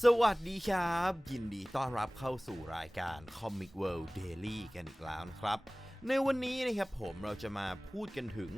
สวัสดีครับ ยินดีต้อนรับเข้าสู่รายการ Comic World Daily กันอีกแล้วนะครับ ในวันนี้นะครับผมเราจะมาพูดกันถึง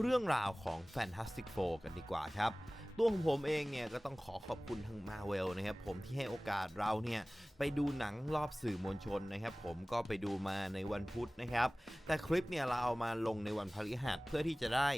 เรื่องราวของ Fantastic Four กันดีกว่าครับ ตัวของผมเองเนี่ยก็ต้องขอขอบคุณทาง Marvel นะครับผมที่ให้โอกาสเราเนี่ยไปดูหนังรอบสื่อมวลชนนะครับผมก็ไปดูมาในวันพุธนะครับ แต่คลิปเนี่ยเราเอามาลงในวันพฤหัสเพื่อที่จะได้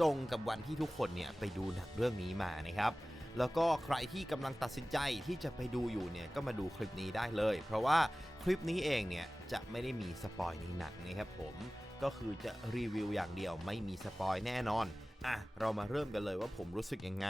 ตรงกับวันที่ทุกคนเนี่ยไปดูหนังเรื่องนี้มานะครับ แล้วก็ใครที่กำลังตัดสินใจที่จะไปดูอยู่เนี่ยก็มาดูคลิปนี้ได้เลย เพราะว่าคลิปนี้เองเนี่ยจะไม่ได้มีสปอยในหนังนะครับผมก็คือจะรีวิวอย่างเดียวไม่มีสปอยแน่นอนอะเรามาเริ่มกันเลยว่าผมรู้สึกยังไง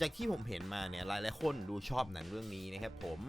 จากที่ผมเห็นมาเนี่ยหลายๆคนดูชอบหนังเรื่องนี้นะครับผม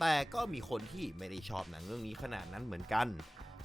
แต่ก็มีคนที่ไม่ได้ชอบหนังเรื่องนี้ขนาดนั้นเหมือนกัน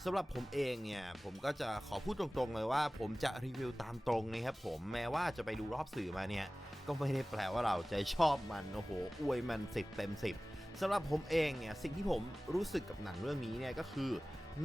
สำหรับผมเองเนี่ย ผมก็จะขอพูดตรงๆเลยว่า ผมจะรีวิวตามตรงนะครับผมแม้ว่าจะไปดูรอบสื่อมาเนี่ย ก็ไม่ได้แปลว่าเราจะชอบมันโอ้โหอวยมันสิบเต็มสิบสำหรับผมเองเนี่ยสิ่งที่ผมรู้สึกกับหนังเรื่องนี้เนี่ยก็คือ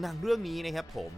หนังเรื่องนี้นะครับผม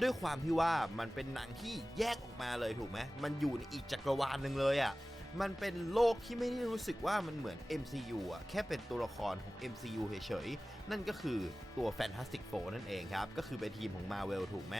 ด้วยความที่ว่ามันเป็นหนังที่แยกออกมาเลยถูกไหมมันอยู่ในอีกจักรวาลหนึ่งเลยอะ่ะ มันเป็นโลกที่ไม่ได้รู้สึกว่ามันเหมือน MCU อะแค่เป็นตัวละครของ MCU เฉยๆ นั่นก็คือตัว Fantastic Four นั่นเองครับ ก็คือเป็นทีมของ Marvel ถูกไหม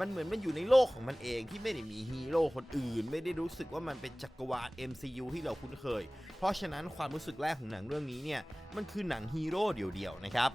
มันเหมือนมันอยู่ในโลกของมันเองที่ไม่ได้มีฮีโร่คนอื่น ไม่ได้รู้สึกว่ามันเป็นจักรวาล MCU ที่เราคุ้นเคย เพราะฉะนั้นความรู้สึกแรกของหนังเรื่องนี้เนี่ย มันคือหนังฮีโร่เดี่ยวๆนะครับ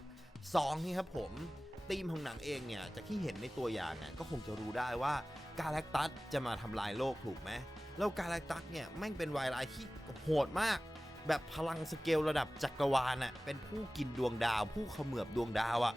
สองนี่ครับผม ธีมของหนังเองเนี่ยจากที่เห็นในตัวอย่างเนี่ยก็คงจะรู้ได้ว่ากาแล็กตัสจะมาทำลายโลกถูกไหมแล้วกาแล็กตัสเนี่ยแม่งเป็นวายร้ายที่โหดมาก แบบพลังสเกลระดับจักรวาลน่ะเป็นผู้กินดวงดาว ผู้เขมือบดวงดาวอะ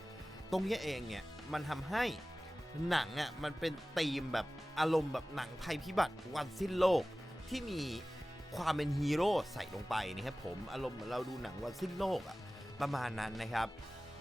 ตรงนี้เองเนี่ยมันทำให้หนังอะมันเป็นธีมแบบอารมณ์แบบหนังภัยพิบัติวันสิ้นโลกที่มีความเป็นฮีโร่ใส่ลงไปนะครับผมอารมณ์เหมือนเราดูหนังวันสิ้นโลกอะประมาณนั้นนะครับ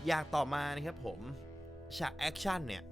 อย่างต่อมานะครับผม ฉากแอคชั่นเนี่ย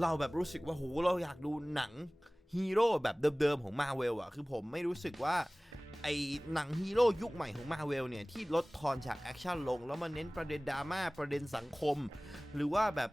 เราแบบรู้สึกว่าโหเราอยากดูหนังฮีโร่แบบเดิมๆของมาเวลอะคือผมไม่รู้สึกว่าไอหนังฮีโร่ยุคใหม่ของมาเวลเนี่ยที่ลดทอนฉากแอคชั่นลง แล้วมาเน้นประเด็นดราม่าประเด็นสังคม หรือว่าแบบ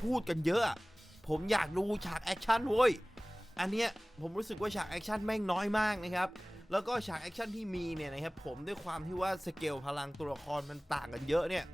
พูดกันเยอะอะ ผมอยากดูฉากแอคชั่นเว้ยอันเนี้ยผมรู้สึกว่าฉากแอคชั่นแม่งน้อยมากนะครับแล้วก็ฉากแอคชั่นที่มีเนี่ยนะครับผมด้วยความที่ว่าสเกลพลังตัวละครมันต่างกันเยอะเนี่ย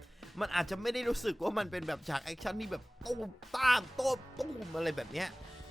มันอาจจะไม่ได้รู้สึกว่ามันเป็นแบบฉากแอคชั่นที่แบบตุ้มตามโต้มตุ้มอะไรแบบเนี้ย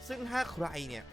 ซึ่งถ้าใครเนี่ย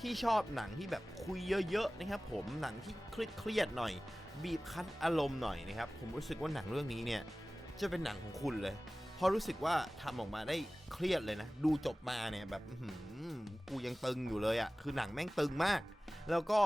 ที่ชอบหนังที่แบบคุยเยอะๆนะครับผมหนังที่เครียดๆหน่อย บีบคั้นอารมณ์หน่อยนะครับผมรู้สึกว่าหนังเรื่องนี้เนี่ยจะเป็นหนังของคุณเลยเพราะรู้สึกว่าทำออกมาได้เครียดเลยนะ ดูจบมาเนี่ยแบบหือกูยังตึงอยู่เลยอะ่ะ คือหนังแม่งตึงมาก แล้วก็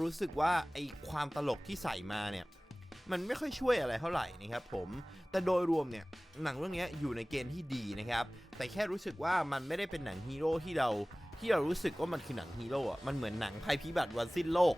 รู้สึกว่าไอความตลกที่ใส่มาเนี่ย มันไม่ค่อยช่วยอะไรเท่าไหร่นะครับผม แต่โดยรวมเนี่ยหนังเรื่องนี้อยู่ในเกณฑ์ที่ดีนะครับ แต่แค่รู้สึกว่ามันไม่ได้เป็นหนังฮีโร่ที่เราที่เรารู้สึกว่ามันคือหนังฮีโร่อะมันเหมือนหนังภัยพิบัติวันสิ้นโลก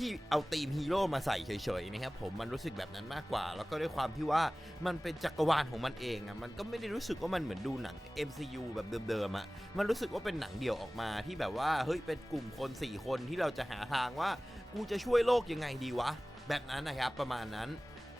ที่เอาธีมฮีโร่มาใส่เฉยๆนะครับผมมันรู้สึกแบบนั้นมากกว่า แล้วก็ด้วยความที่ว่ามันเป็นจักรวาลของมันเองอะมันก็ไม่ได้รู้สึกว่ามันเหมือนดูหนัง MCU แบบเดิมๆอะมันรู้สึกว่าเป็นหนังเดี่ยวออกมาที่แบบว่าเฮ้ยเป็นกลุ่มคน 4 คนที่เราจะหาทางว่า กูจะช่วยโลกยังไงดีวะ แบบนั้นนะครับประมาณนั้น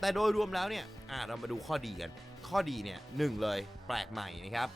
แต่โดยรวมแล้วเนี่ยอะเรามาดูข้อดีกัน ข้อดีเนี่ยหนึ่งเลยแปลกใหม่นะครับ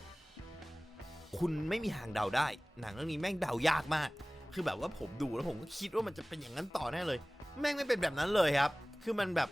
คุณไม่มีทางเดาได้ หนังเรื่องนี้แม่งเดายากมาก คือแบบว่าผมดูแล้วผมก็คิดว่ามันจะเป็นอย่างนั้นต่อแน่เลย แม่งไม่เป็นแบบนั้นเลยครับ คือมันแบบ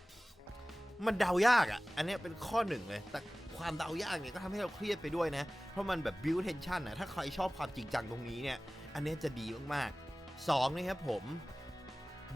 มันเดายากอะ อันเนี้ยเป็นข้อหนึ่งเลย แต่ความเดายากเนี่ยก็ทำให้เราเครียดไปด้วยนะ เพราะมันแบบ build tension นะ ถ้าใครชอบความจริงจังตรงนี้เนี่ย อันเนี้ยจะดีมากๆสองนะครับผม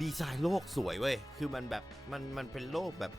ดีไซน์โลกสวยเว้ย คือมันแบบมันมันเป็นโลกแบบ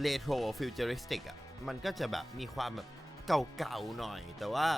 เ e โทรฟิวเจอริสติกอะ มันก็จะแบบมีความแบบเก่าๆหน่อย แต่ว่า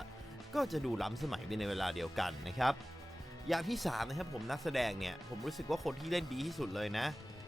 ก็จะดูล้ำสมัยไปในเวลาเดียวกันนะครับ อย่างที่ 3 นะครับผมนักแสดงเนี่ย ผมรู้สึกว่าคนที่เล่นดีที่สุดเลยนะ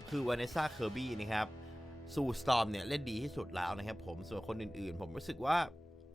คือวานิสซาเคอร์บี้นะครับซูสตอมเนี่ยเล่นดีที่สุดแล้วนะครับผมส่วนคนอื่นๆ ผมรู้สึกว่า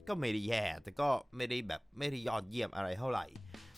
ก็ไม่ได้แย่ แต่ก็ไม่ได้แบบไม่ได้ยอดเยี่ยมอะไรเท่าไหร่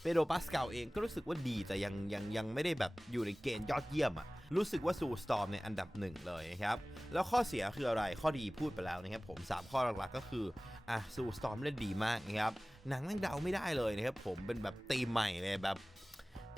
เปโดปาสกาลเองก็รู้สึกว่าดีแต่ยังยังยังไม่ได้แบบอยู่ในเกณฑ์ยอดเยี่ยมอะ่ะรู้สึกว่าซูสตอมเนี่ยอันดับหนึ่งเลยนะครับ แล้วข้อเสียคืออะไรข้อดีพูดไปแล้วนะครับผมสามข้อหลักๆก็คือ อะซูสตอมเล่นดีมากนะครับ หนังแม่งเดาไม่ได้เลยนะครับผมเป็นแบบตีใหม่เลยแบบ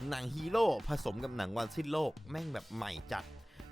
หนังฮีโร่ผสมกับหนังวันสิ้นโลก แม่งแบบใหม่จัด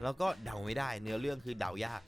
แล้วก็เดาไม่ได้เนื้อเรื่องคือเดายาก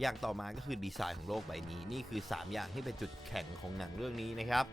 อย่างต่อมาก็คือดีไซน์ของโลกใบนี้ นี่คือ 3 อย่างที่เป็นจุดแข็งของหนังเรื่องนี้นะครับ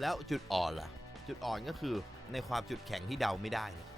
แล้วจุดอ่อนล่ะ จุดอ่อนก็คือในความจุดแข็งที่เดาไม่ได้เนี่ย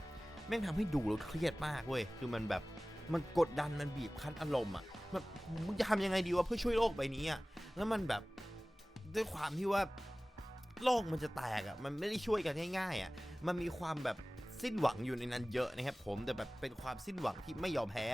แม่งทำให้ดูแล้วเครียดมากเว้ย คือมันแบบมันกดดันมันบีบคั้นอารมณ์อะแบบมึงจะทำยังไงดีวะเพื่อช่วยโลกใบนี้อะ แล้วมันแบบด้วยความที่ว่าโลกมันจะแตกอะ มันไม่ได้ช่วยกันง่ายๆอะ มันมีความแบบสิ้นหวังอยู่ในนั้นเยอะนะครับผม แต่แบบเป็นความสิ้นหวังที่ไม่ยอมแพ้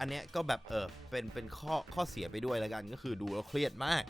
อันเนี้ยก็แบบเออเป็นเป็นข้อข้อเสียไปด้วยแล้วกันก็คือดูแล้วเครียดมาก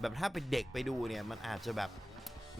แบบถ้าเป็นเด็กไปดูเนี่ยมันอาจจะแบบ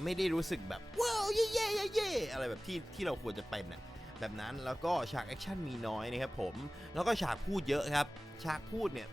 ไม่ได้รู้สึกแบบว้าวเย่เย่เย่เย่อะไรแบบที่ที่เราควรจะเป็นน่ะแบบนั้นแล้วก็ฉากแอคชั่นมีน้อยนะครับผม แล้วก็ฉากพูดเยอะครับ ฉากพูดเนี่ย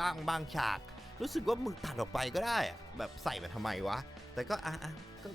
บางบางฉาก รู้สึกว่ามึงตัดออกไปก็ได้อะแบบใส่มาทำไมวะ แต่ก็อะ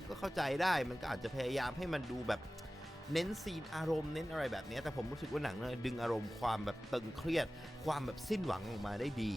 ก็เข้าใจได้มันก็อาจจะพยายามให้มันดูแบบ เน้นซีนอารมณ์เน้นอะไรแบบนี้แต่ผมรู้สึกว่าหนังเนี่ยดึงอารมณ์ความแบบตึงเครียด ความแบบสิ้นหวังออกมาได้ดี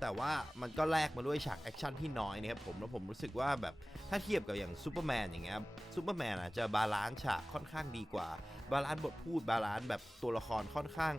แต่ว่ามันก็แลกมาด้วยฉากแอคชั่นที่น้อยนะครับผมแล้วผมรู้สึกว่าแบบถ้าเทียบกับอย่างซูเปอร์แมนอย่างเงี้ยซูเปอร์แมนอาจจะบาลานซ์ฉากค่อนข้างดีกว่า บาลานซ์บทพูดบาลานซ์แบบตัวละครค่อนข้าง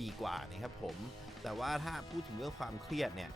ดีกว่านะครับผมแต่ว่าถ้าพูดถึงเรื่องความเครียดเนี่ย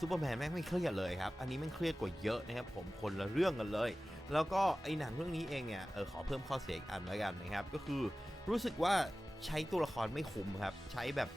ซูเปอร์แมนแม่งไม่เครียดเลยครับ อันนี้แม่งเครียดกว่าเยอะนะครับผมคนละเรื่องกันเลย แล้วก็ไอหนังเรื่องนี้เองเนี่ยเออขอเพิ่มข้อเสียอีกอันแล้วกันนะครับ ก็คือรู้สึกว่าใช้ตัวละครไม่คุ้มครับ ใช้แบบ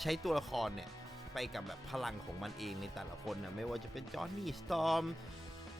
ใช้ตัวละครเนี่ยไปกับแบบพลังของมันเองในแต่ละคนนะไม่ว่าจะเป็นจอห์นนี่สตอม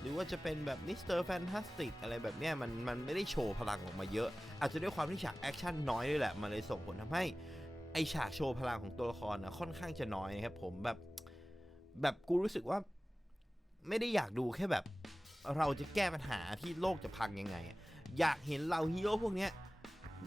หรือว่าจะเป็นแบบมิสเตอร์แฟนตาสติกอะไรแบบเนี้ยมันมันไม่ได้โชว์พลังออกมาเยอะ อาจจะด้วยความที่ฉากแอคชั่นน้อยด้วยแหละ มันเลยส่งผลทำให้ไอฉากโชว์พลังของตัวละครนะค่อนข้างจะน้อยนะครับผมแบบ แบบกูรู้สึกว่า ไม่ได้อยากดูแค่แบบ เราจะแก้ปัญหาที่โลกจะพังยังไง อยากเห็นเราฮีโร่พวกเนี้ย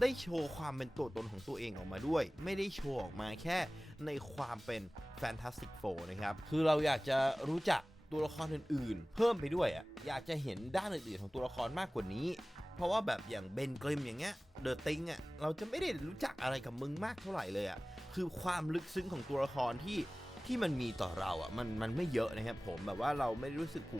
ได้โชว์ความเป็นตัวตนของตัวเองออกมาด้วย ไม่ได้โชว์ออกมาแค่ในความเป็นแฟนตาสติกโฟนะครับ คือเราอยากจะรู้จักตัวละครอื่นๆ เพิ่มไปด้วยอะอยากจะเห็นด้านอื่นๆของตัวละครมากกว่านี้ เพราะว่าแบบอย่างเบนกริมอย่างเงี้ยเดอะติงอะเราจะไม่ได้รู้จักอะไรกับมึงมากเท่าไหร่เลยอะคือความลึกซึ้งของตัวละครที่ ที่มันมีต่อเราอะมันมันไม่เยอะนะครับผมแบบว่าเราไม่รู้สึกผู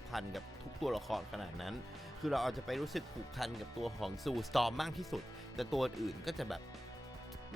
กพันกับทุกตัวละครขนาดนั้น คือเราอาจจะไปรู้สึกผูกพันกับตัวของซูสตอมมากที่สุด แต่ตัวอื่นก็จะแบบ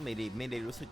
ไม่ได้ไม่ได้รู้สึก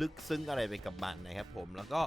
ลึกซึ้งอะไรไปกับมันนะครับผมแล้วก็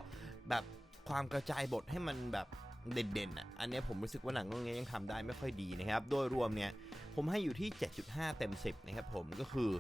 แบบความกระจายบทให้มันแบบเด่นๆอะอันนี้ผมรู้สึกว่าหนังเรื่องนี้ยังทำได้ไม่ค่อยดีนะครับ โดยรวมเนี่ยผมให้อยู่ที่ 7.5 เต็ม 10 นะครับผมก็คือ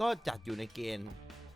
ก็จัดอยู่ในเกณฑ์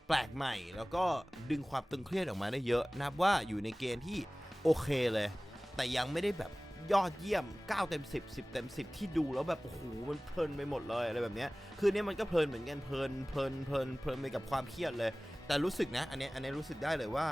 แปลกใหม่ แล้วก็ดึงความตึงเครียดออกมาได้เยอะ นับว่าอยู่ในเกณฑ์ที่โอเคเลย แต่ยังไม่ได้แบบยอดเยี่ยม 9 เต็ม 10 10 เต็ม 10 ที่ดูแล้วแบบโอ้โหมันเพลินไปหมดเลยอะไรแบบเนี้ยคือเนี่ยมันก็เพลินเหมือนกันเพลินเพลินเพลินเพลินไปกับความเครียดเลย แต่รู้สึกนะ อันเนี้ยอันเนี้ยรู้สึกได้เลยว่า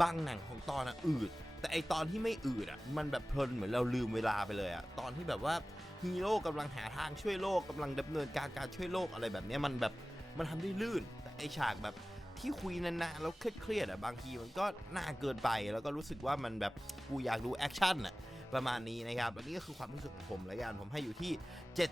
บางหนังของตอนอะอืด แต่ไอตอนที่ไม่อืดอะมันแบบเพลินเหมือนเราลืมเวลาไปเลยอะตอนที่แบบว่าฮีโร่กำลังหาทางช่วยโลกกำลังดำเนินการการช่วยโลกอะไรแบบเนี้ยมันแบบมันทำได้ลื่น อฉากแบบที่คุยนานๆแล้วเครียดๆอะบางทีมันก็น่าเกินไปแล้วก็รู้สึกว่ามันแบบกูอยากดูแอคชั่นอะประมาณนี้นะครับ อันนี้ก็คือความรู้สึกของผมแล้วกันผมให้อยู่ที่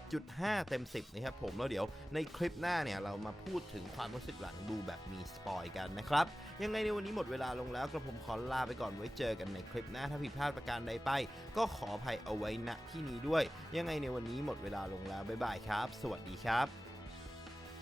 7.5 เต็ม 10 นะครับผม แล้วเดี๋ยวในคลิปหน้าเนี่ย เรามาพูดถึงความรู้สึกหลังดูแบบมีสปอยกันนะครับ ยังไงในวันนี้หมดเวลาลงแล้วกระผมขอลาไปก่อนไว้เจอกันในคลิปหน้า ถ้าผิดพลาดประการใดไป ก็ขออภัยเอาไว้ณที่นี้ด้วย ยังไงในวันนี้หมดเวลาลงแล้วบ๊ายบายครับ สวัสดีครับ